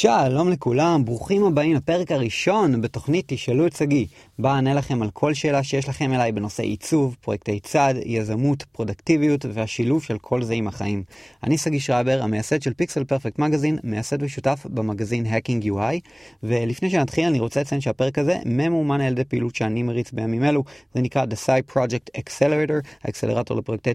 שלום לכולם, ברוכים הבאים לפרק הראשון בתוכנית תשאלו את שגיא, בה אענה לכם על כל שאלה שיש לכם אליי בנושא עיצוב, פרויקטי צד, יזמות, פרודקטיביות והשילוב של כל זה עם החיים. אני שגיא שרייבר, המייסד של Pixel Perfect Magazine, מייסד ושותף במגזין Hacking UI, ולפני שנתחיל אני רוצה לציין שהפרק הזה ממומן על ידי פעילות שאני מריץ בימים אלו, זה נקרא The Side Project Accelerator, האקסלרטור לפרויקטי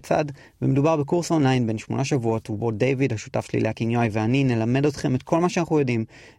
צד, ומדובר בקורס אונליין בן שמונה שבועות, ובו דיוויד, השותף שלי ל-Hacking UI ואני נלמד אתכם את כל מה שאנחנו יודעים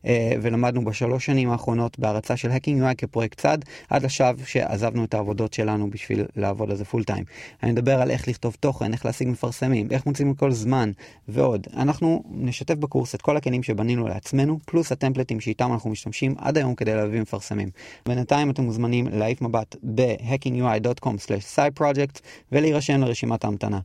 אה, ולמדנו בשלוש שנים האחרונות בהרצה של Hacking UI כפרויקט צד, עד לשלב שעזבנו את העבודות שלנו בשביל לעבוד על זה פול טיים. אני מדבר על איך לכתוב תוכן, איך להשיג מפרסמים, איך מוצאים כל זמן ועוד. אנחנו נשתף בקורס את כל הכלים שבנינו לעצמנו, פלוס הטמפלטים שאיתם אנחנו משתמשים עד היום כדי להביא מפרסמים. בינתיים אתם מוזמנים להעיף מבט ב-hackingui.com/sciproject ולהירשם לרשימת ההמתנה.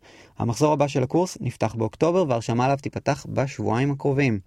המחזור הבא של הקורס נפתח באוקטובר וההרשמה עליו תיפתח בשבועיים הקרובים.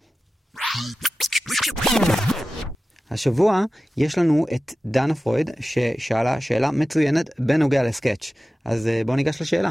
השבוע יש לנו את דנה פרויד ששאלה שאלה מצוינת בנוגע לסקאץ'. אז אה, בואו ניגש לשאלה.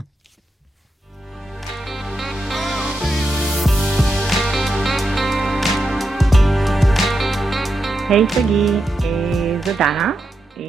היי שגיא, אה, זו דנה. אה,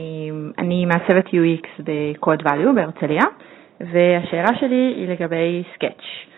אני מעצבת UX בקוד value בהרצליה, והשאלה שלי היא לגבי סקאץ'.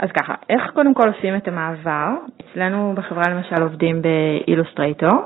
אז ככה, איך קודם כל עושים את המעבר? אצלנו בחברה למשל עובדים באילוסטרייטור,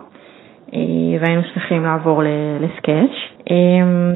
אה, והיינו שמחים לעבור לסקאץ'.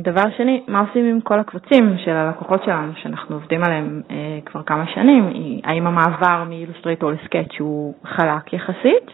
דבר שני, מה עושים עם כל הקבצים של הלקוחות שלנו שאנחנו עובדים עליהם כבר כמה שנים? האם המעבר מאילוסטרייטור לסקאץ' הוא חלק יחסית?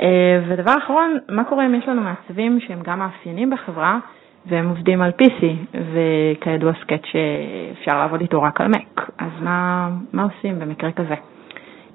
אה, ודבר אחרון, מה קורה אם יש לנו מעצבים שהם גם מאפיינים בחברה והם עובדים על PC, וכידוע סקאץ' אפשר לעבוד איתו רק על Mac, אז מה, מה עושים במקרה כזה?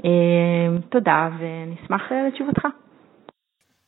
אה, תודה ונשמח אה, לתשובתך.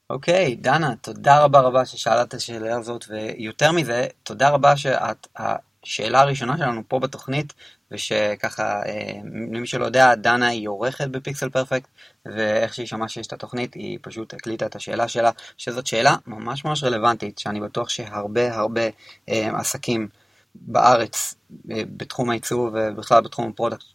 אוקיי, okay, דנה, תודה רבה רבה ששאלת את השאלה הזאת, ויותר מזה, תודה רבה שאת השאלה הראשונה שלנו פה בתוכנית ושככה, אה, למי שלא יודע, דנה היא עורכת בפיקסל פרפקט, ואיך שהיא שמעה שיש את התוכנית, היא פשוט הקליטה את השאלה שלה, שזאת שאלה ממש ממש רלוונטית, שאני בטוח שהרבה הרבה אה, עסקים בארץ, אה, בתחום העיצוב ובכלל בתחום ה product,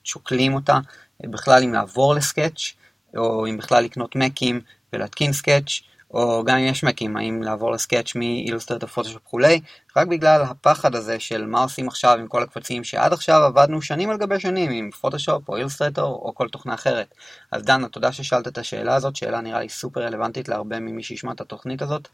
שוקלים אותה, בכלל אם לעבור לסקאץ', או אם בכלל לקנות מקים ולהתקין סקאץ'. או גם אם יש מקים, האם לעבור לסקאץ' מאילוסטרטור פוטושופ וכולי, רק בגלל הפחד הזה של מה עושים עכשיו עם כל הקבצים שעד עכשיו עבדנו שנים על גבי שנים עם פוטושופ או אילוסטרטור או כל תוכנה אחרת. אז דנה, תודה ששאלת את השאלה הזאת, שאלה נראה לי סופר רלוונטית להרבה ממי שישמע את התוכנית הזאת.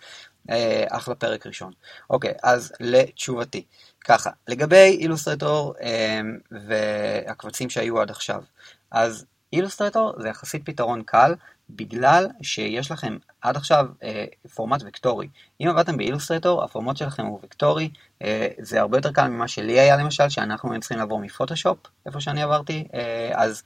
אה, אחלה פרק ראשון. אוקיי, אז לתשובתי. ככה, לגבי אילוסטרטור אה, והקבצים שהיו עד עכשיו, אז אילוסטרטור זה יחסית פתרון קל, בגלל שיש לכם עד עכשיו אה, פורמט וקטורי. אם עבדתם באילוסטרטור, הפורמט שלכם הוא וקטורי, אה, זה הרבה יותר קל ממה שלי היה למשל, שאנחנו היינו צריכים לעבור מפוטושופ, איפה שאני עברתי, אה, אז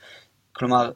כלומר,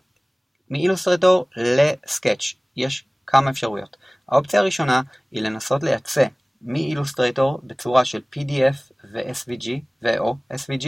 מאילוסטרטור לסקאץ', יש כמה אפשרויות. האופציה הראשונה היא לנסות לייצא מאילוסטרטור בצורה של PDF ו-SVG, ו/או SVG,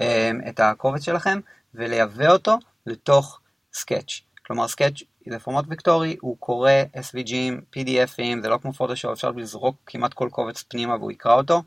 אה, את הקובץ שלכם, ולייבא אותו לתוך סקאץ'. כלומר סקאץ' זה פורמט וקטורי, הוא קורא SVGים, PDFים, זה לא כמו פוטושופ, אפשר לזרוק כמעט כל קובץ פנימה והוא יקרא אותו.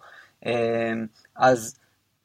אמ, אז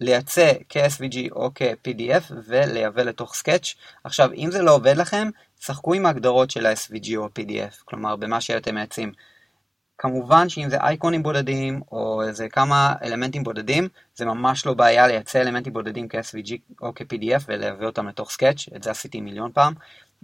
לייצא כ-SVG או כ-PDF ולייבא לתוך סקאץ'. עכשיו, אם זה לא עובד לכם, שחקו עם ההגדרות של ה-SVG או ה-PDF, כלומר במה שאתם מייצאים. כמובן שאם זה אייקונים בודדים או איזה כמה אלמנטים בודדים, זה ממש לא בעיה לייצא אלמנטים בודדים כ-SVG או כ-PDF ולהביא אותם לתוך סקאץ', את זה עשיתי מיליון פעם.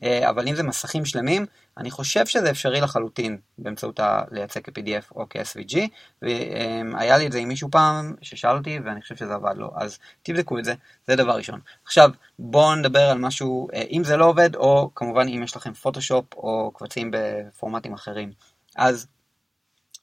אה, אבל אם זה מסכים שלמים, אני חושב שזה אפשרי לחלוטין באמצעות ה... לייצא כ-PDF או כ-SVG, והיה לי את זה עם מישהו פעם ששאל אותי ואני חושב שזה עבד לו, אז תבדקו את זה, זה דבר ראשון. עכשיו בואו נדבר על משהו, אה, אם זה לא עובד, או כמובן אם יש לכם פוטושופ או קבצים בפורמטים אחרים. אז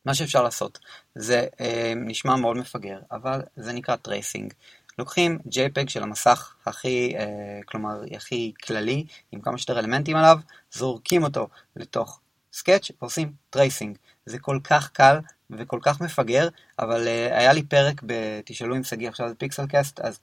מה שאפשר לעשות, זה אה, נשמע מאוד מפגר, אבל זה נקרא tracing. לוקחים JPEG של המסך הכי, אה, כלומר, הכי כללי, עם כמה שיותר אלמנטים עליו, זורקים אותו לתוך סקאץ' ועושים tracing. זה כל כך קל וכל כך מפגר, אבל אה, היה לי פרק ב"תשאלו עם שגיא", עכשיו זה Pixel Cast, אז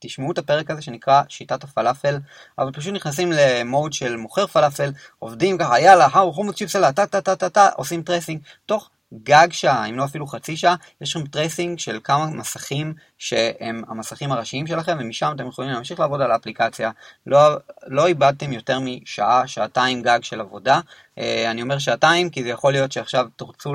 תשמעו את הפרק הזה שנקרא שיטת הפלאפל, אבל פשוט נכנסים למוד של מוכר פלאפל, עובדים ככה, יאללה, האו חומוס צ'יפס סלט, טה טה טה טה טה, עושים tracing, תוך גג שעה, אם לא אפילו חצי שעה, יש לכם tracing של כמה מסכים שהם המסכים הראשיים שלכם, ומשם אתם יכולים להמשיך לעבוד על האפליקציה. לא, לא איבדתם יותר משעה, שעתיים גג של עבודה. אה, אני אומר שעתיים, כי זה יכול להיות שעכשיו תרצו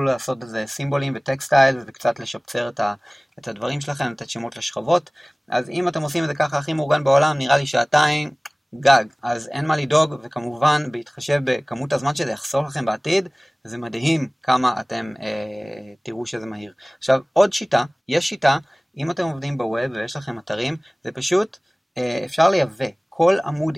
לעשות איזה סימבולים וטקסטייל, וקצת לשפצר את, ה, את הדברים שלכם, לתת שמות לשכבות. אז אם אתם עושים את זה ככה הכי מאורגן בעולם, נראה לי שעתיים, גג. אז אין מה לדאוג, וכמובן, בהתחשב בכמות הזמן שזה יחסוך לכם בעתיד, זה מדהים כמה אתם אה, תראו שזה מהיר. עכשיו, עוד שיטה, יש שיטה, אם אתם עובדים בווב ויש לכם אתרים, זה פשוט, אה, אפשר לייבא כל עמוד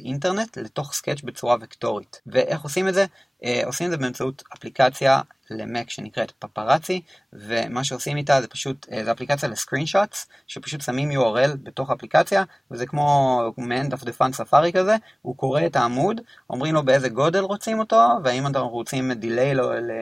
אינטרנט לתוך Sketch בצורה וקטורית. ואיך עושים את זה? אה, עושים את זה באמצעות אפליקציה למק שנקראת Paparazzi, ומה שעושים איתה זה פשוט, אה, זה אפליקציה ל screenshots, שפשוט שמים URL בתוך האפליקציה, וזה כמו מעין דפדפן ספארי כזה, הוא קורא את העמוד, אומרים לו באיזה גודל רוצים אותו, והאם אתם רוצים delay,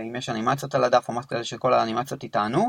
אם יש אנימציות על הדף או משהו כזה שכל האנימציות יטענו,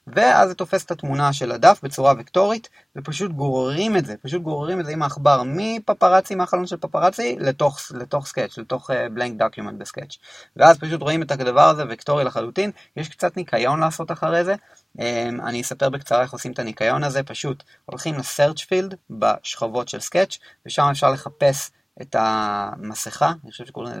ואז זה תופס את התמונה של הדף בצורה וקטורית, ופשוט גוררים את זה, פשוט גוררים את זה עם העכבר מ Paparazzi, מהחלון של Paparazzi, לתוך, לתוך Sketch, לתוך blank document ב Sketch. ואז פשוט רואים את הדבר הזה וקטורי לחלוטין, יש קצת ניקיון לעשות אחרי זה. Um, אני אספר בקצרה איך עושים את הניקיון הזה, פשוט הולכים ל-search field בשכבות של Sketch, ושם אפשר לחפש את המסכה, אני חושב שקוראים לזה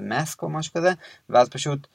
mask או משהו כזה, ואז פשוט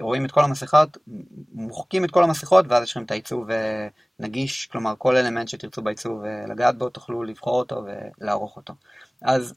רואים את כל המסכות, מוחקים את כל המסכות ואז יש לכם את העיצוב אה, נגיש, כלומר כל אלמנט שתרצו בעיצוב אה, לגעת בו תוכלו לבחור אותו ולערוך אותו. אז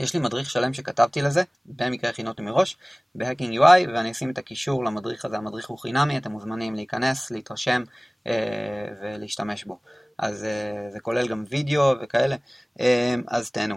יש לי מדריך שלם שכתבתי לזה, במקרה הכינותי מראש, בהאקינג UI, ואני אשים את הקישור למדריך הזה, המדריך הוא חינמי, אתם מוזמנים להיכנס, להתרשם אה, ולהשתמש בו. אז אה, זה כולל גם וידאו וכאלה, אה, אז תהנו.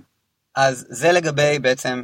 אז זה לגבי בעצם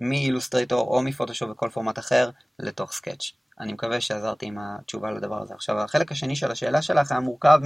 מ Illustrator או מפוטושופ וכל פורמט אחר לתוך Sketch. אני מקווה שעזרתי עם התשובה לדבר הזה. עכשיו, החלק השני של השאלה שלך היה מורכב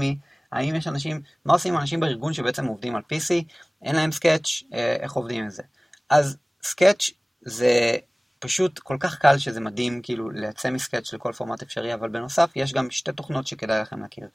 מהאם יש אנשים, מה עושים אנשים בארגון שבעצם עובדים על PC, אין להם Sketch, אה, איך עובדים עם זה. אז Sketch זה פשוט כל כך קל שזה מדהים כאילו לייצא מ Sketch לכל פורמט אפשרי, אבל בנוסף יש גם שתי תוכנות שכדאי לכם להכיר.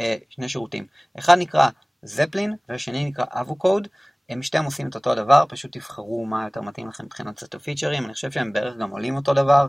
אה, שני שירותים. אחד נקרא Zeplin והשני נקרא Avocode. הם שתיהם עושים את אותו הדבר, פשוט תבחרו מה יותר מתאים לכם מבחינת סט הפיצ'רים, אני חושב שהם בערך גם עולים אותו דבר.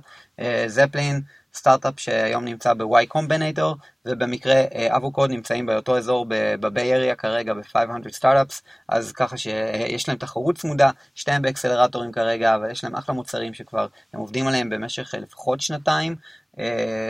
זפלין, uh, סטארט-אפ שהיום נמצא ב-Y Combinator, ובמקרה אבוקוד uh, נמצאים באותו אזור ב-Bay Area כרגע ב-500 סטארט-אפס, אז ככה שיש להם תחרות צמודה, שתיהם באקסלרטורים כרגע, אבל יש להם אחלה מוצרים שכבר הם עובדים עליהם במשך לפחות שנתיים. Uh,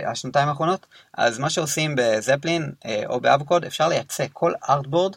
השנתיים האחרונות, אז מה שעושים בזפלין uh, או באבוקוד, אפשר לייצא כל ארטבורד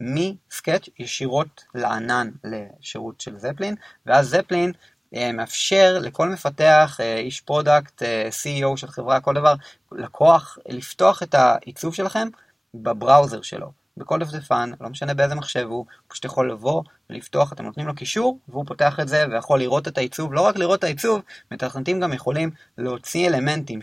מ Sketch ישירות לענן לשירות של Zeplin, ואז Zeplin אה, מאפשר לכל מפתח, אה, איש product, אה, CEO של חברה, כל דבר, לקוח, לפתוח את העיצוב שלכם ב browser שלו. בכל דפדפן, לא משנה באיזה מחשב הוא פשוט יכול לבוא ולפתוח, אתם נותנים לו קישור, והוא פותח את זה ויכול לראות את העיצוב. לא רק לראות את העיצוב, מתכנתים גם יכולים להוציא אלמנטים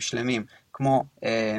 שלמים, כמו אה,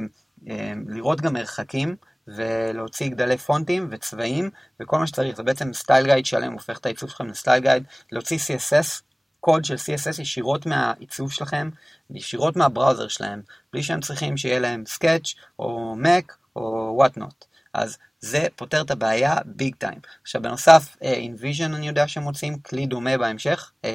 אה, לראות גם מרחקים. ולהוציא גדלי פונטים וצבעים וכל מה שצריך, זה בעצם style guide שלם, הופך את העיצוב שלכם ל style guide, להוציא CSS, קוד של CSS ישירות מהעיצוב שלכם, ישירות מה browser שלהם, בלי שהם צריכים שיהיה להם Sketch או Mac או what not. אז זה פותר את הבעיה big time. עכשיו בנוסף, uh, InVision אני יודע שהם מוציאים כלי דומה בהמשך, uh,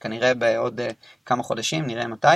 כנראה בעוד uh, כמה חודשים, נראה מתי.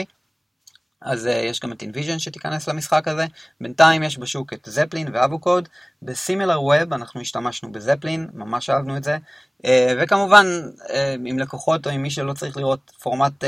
אז uh, יש גם את InVision שתיכנס למשחק הזה. בינתיים יש בשוק את Zeplin ו Avocode. ב SimilarWeb אנחנו השתמשנו ב Zeplin, ממש אהבנו את זה. Uh, וכמובן, uh, עם לקוחות או עם מי שלא צריך לראות פורמט uh,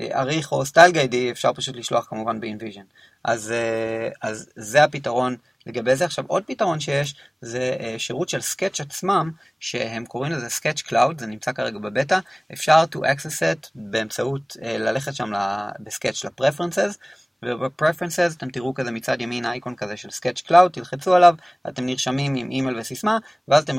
עריך או style guide י, אפשר פשוט לשלוח כמובן ב-InVision. אז, uh, אז זה הפתרון. לגבי זה עכשיו עוד פתרון שיש זה uh, שירות של Sketch עצמם שהם קוראים לזה Sketch Cloud זה נמצא כרגע בבטא. אפשר to access it באמצעות uh, ללכת שם ב Sketch ל-preferences וב-preferences אתם תראו כזה מצד ימין אייקון כזה של Sketch Cloud תלחצו עליו אתם נרשמים עם אימייל וסיסמה ואז אתם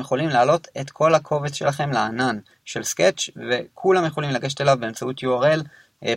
יכולים להעלות את כל הקובץ שלכם לענן של Sketch וכולם יכולים לגשת אליו באמצעות URL אה,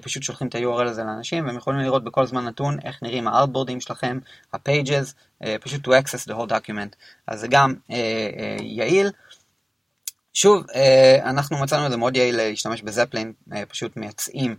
פשוט שולחים את ה-URL הזה לאנשים, והם יכולים לראות בכל זמן נתון איך נראים הארטבורדים שלכם, ה-pages, אה, פשוט to access the whole document. אז זה גם אה, יעיל. שוב, אנחנו מצאנו את זה מאוד יעיל להשתמש בזפלין, פשוט מייצאים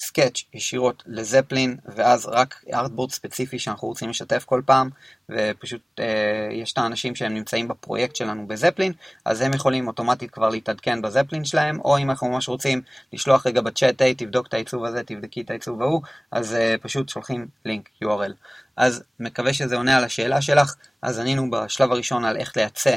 סקאץ' ישירות לזפלין, ואז רק ארטבורד ספציפי שאנחנו רוצים לשתף כל פעם, ופשוט אה, יש את האנשים שהם נמצאים בפרויקט שלנו בזפלין, אז הם יכולים אוטומטית כבר להתעדכן בזפלין שלהם, או אם אנחנו ממש רוצים לשלוח רגע בצ'אט, היי, תבדוק את העיצוב הזה, תבדקי את העיצוב ההוא, אז אה, פשוט שולחים לינק URL. אז מקווה שזה עונה על השאלה שלך, אז ענינו בשלב הראשון על איך לייצא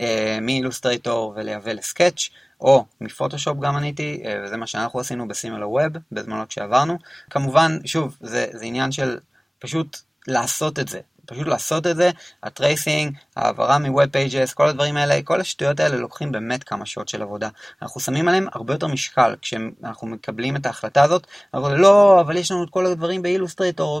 מ Illustrator ולייבא ל Sketch. או מפוטושופ גם עניתי, אה, וזה מה שאנחנו עשינו ב SimilarWeb בזמנו כשעברנו. כמובן, שוב, זה, זה עניין של פשוט לעשות את זה. פשוט לעשות את זה, ה tracing, העברה מ web pages, כל הדברים האלה, כל השטויות האלה לוקחים באמת כמה שעות של עבודה. אנחנו שמים עליהם הרבה יותר משקל כשאנחנו מקבלים את ההחלטה הזאת, אבל לא, אבל יש לנו את כל הדברים ב Illustrator או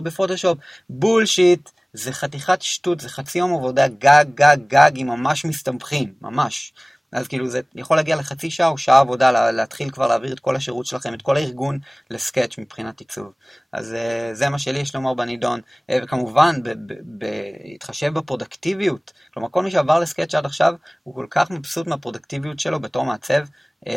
בפוטושופ, בולשיט, זה חתיכת שטות, זה חצי יום עבודה גג גג גג אם ממש מסתבכים, ממש. אז כאילו זה יכול להגיע לחצי שעה או שעה עבודה להתחיל כבר להעביר את כל השירות שלכם, את כל הארגון לסקאץ' מבחינת עיצוב. אז uh, זה מה שלי יש לומר בנידון, uh, וכמובן בהתחשב בפרודקטיביות, כלומר כל מי שעבר לסקאץ' עד עכשיו הוא כל כך מבסוט מהפרודקטיביות שלו בתור מעצב, Uh,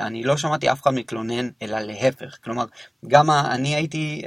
אני לא שמעתי אף אחד מתלונן, אלא להפך. כלומר, גם אני הייתי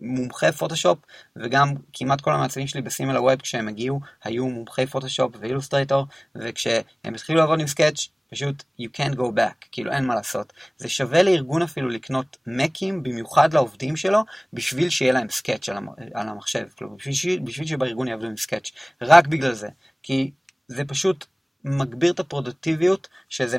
מומחה פוטושופ, וגם כמעט כל המעצבים שלי ב SimilarWeb כשהם הגיעו, היו מומחי Photoshop ו Illustrator, וכשהם התחילו לעבוד עם Sketch, פשוט you can't go back, כאילו אין מה לעשות. זה שווה לארגון אפילו לקנות מקים, במיוחד לעובדים שלו, בשביל שיהיה להם Sketch על, על המחשב, כלומר בשביל, בשביל שבארגון יעבדו עם Sketch, רק בגלל זה. כי זה פשוט מגביר את הפרודוקטיביות שזה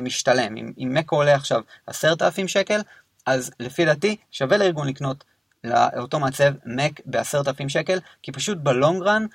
משתלם. אם, אם מק עולה עכשיו עשרת אלפים שקל, אז לפי דעתי שווה לארגון לקנות לאותו מעצב מק בעשרת אלפים שקל, כי פשוט ב long run,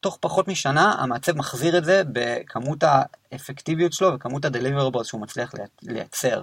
תוך פחות משנה, המעצב מחזיר את זה בכמות האפקטיביות שלו וכמות ה-deliverables שהוא מצליח לייצר.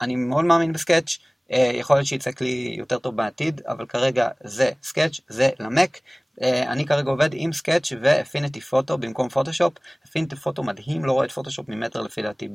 אני מאוד מאמין ב Sketch, אה, יכול להיות שיצא כלי יותר טוב בעתיד, אבל כרגע זה Sketch, זה למק, אני כרגע עובד עם Sketch ו Affinity Photo במקום Photoshop. Affinity Photo מדהים, לא רואה את פוטושופ ממטר לפי דעתי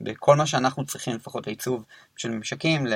בכל מה שאנחנו צריכים, לפחות לעיצוב של ממשקים,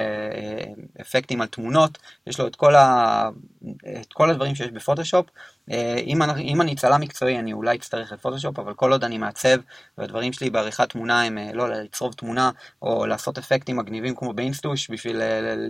לאפקטים על תמונות. יש לו את כל, ה... את כל הדברים שיש בפוטושופ. אה, אם אני, אם אני צלם מקצועי אני אולי אצטרך את פוטושופ, אבל כל עוד אני מעצב והדברים שלי בעריכת תמונה הם אה, לא לצרוב תמונה או לעשות אפקטים מגניבים כמו באינסטוש בשביל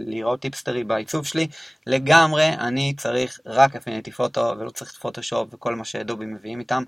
לראות טיפסטרי בעיצוב שלי, לגמרי אני צריך רק Affinity Photo ולא צריך פוטושופ וכל מה ש Adobe מביאים איתם.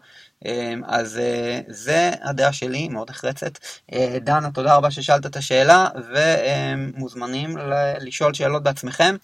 אז אה, זה הדעה שלי, מאוד נחרצת. אה, דנה, תודה רבה ששאלת את השאלה, ומוזמנים לשאול שאלות בעצמכם.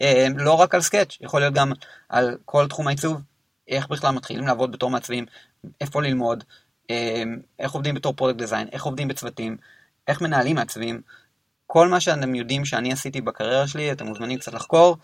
אמ, לא רק על Sketch, יכול להיות גם על כל תחום העיצוב, איך בכלל מתחילים לעבוד בתור מעצבים, איפה ללמוד, אמ, איך עובדים בתור product design, איך עובדים בצוותים, איך מנהלים מעצבים. כל מה שאתם יודעים שאני עשיתי בקריירה שלי, אתם מוזמנים קצת לחקור,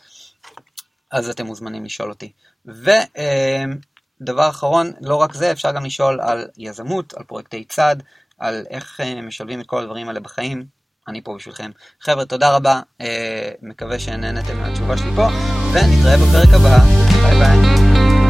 אז אתם מוזמנים לשאול אותי. ודבר אחרון, לא רק זה, אפשר גם לשאול על יזמות, על פרויקטי צד, על איך אה, משלבים את כל הדברים האלה בחיים. אני פה בשבילכם. חבר'ה, תודה רבה, אה, מקווה שנהנתם מהתשובה שלי פה, ונתראה בפרק הבא. ביי ביי.